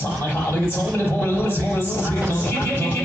Zahnradkabel gezogen mit dem los, Vogel los, Vogel los.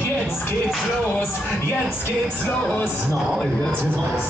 Jetzt geht's los, jetzt geht's los. Na, jetzt geht's los.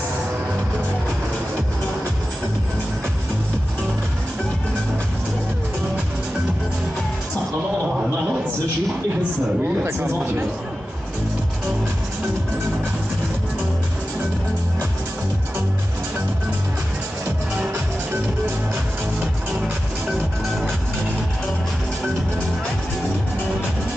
Na, jetzt ist es Jetzt geht's los.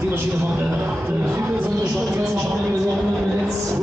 Die Maschine von der Seite schon jetzt schon jetzt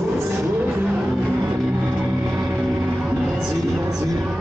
Sie, Sie. Hockeyplatz,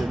Der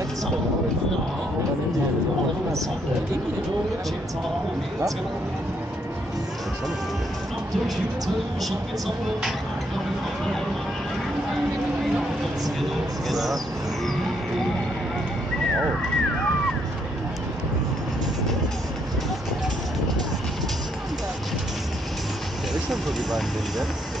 ist schon so wie beim Ding,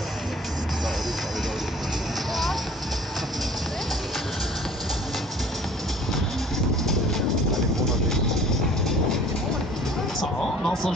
Noch so ein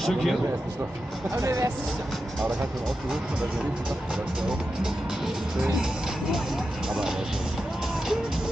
das doch? Aber wer ist Aber da kannst du ihn ausgerufen und dann so ab. Auch. Aber er ist nicht.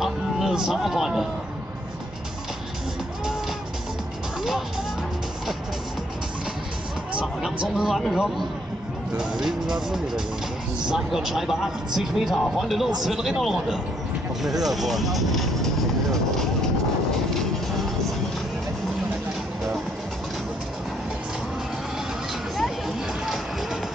Alles Freunde. So, ganz unten angekommen. Das ist ein Riesenrad Muni da drin. Ne? Sag und schreibe 80 Meter. Freunde, los, wir drehen noch eine Runde. Kommt mir höher vor.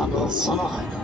I'm outside.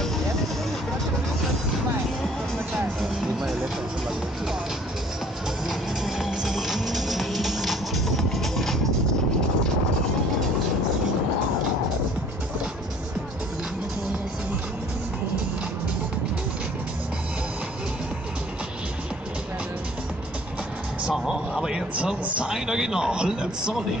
Aber jetzt einer. Letzte Runde. Ja,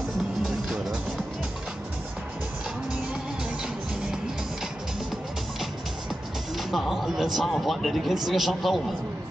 ist gut, oder? Na, alles haben, Freunde, die Kiste geschafft da oben.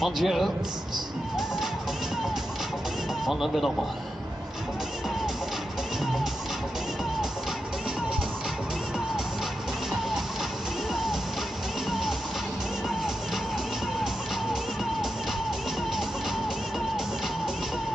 Und jetzt. Wandern wir nochmal.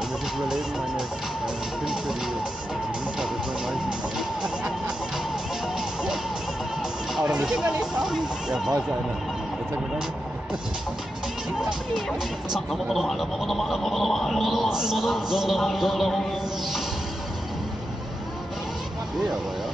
Wir überleben, meine äh, Künste, die die Dienstag bis 99 Aber dann ist, nicht. ja, war es eine. Jetzt sag mir deine. So, dann machen wir nochmal, dann machen wir nochmal, dann machen wir nochmal. nochmal. Okay, aber ja.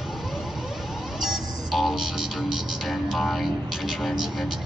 All systems stand by to transmit.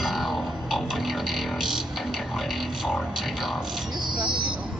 Now, open your ears and get ready for takeoff.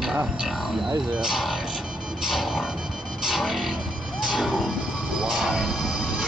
Ah, die Eise, ja. Five, four, three, two, one.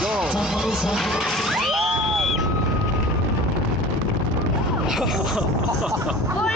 So,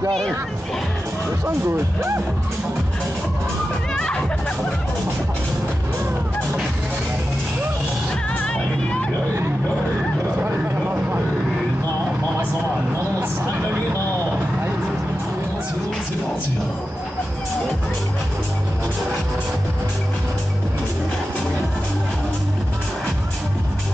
geil. Das ist schon gut. Na, machen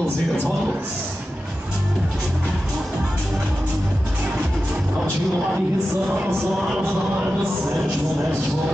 Models here, Models. Out to the body I'm the central, central.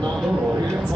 Now, don't worry, it's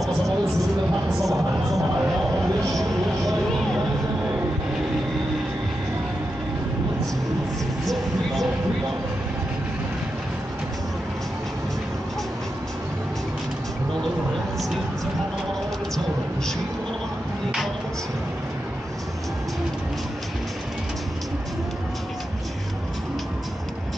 Lorenz is all torn. She won the.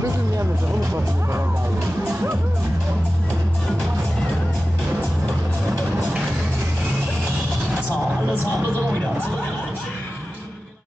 Bisschen mehr mit der Unfallschule.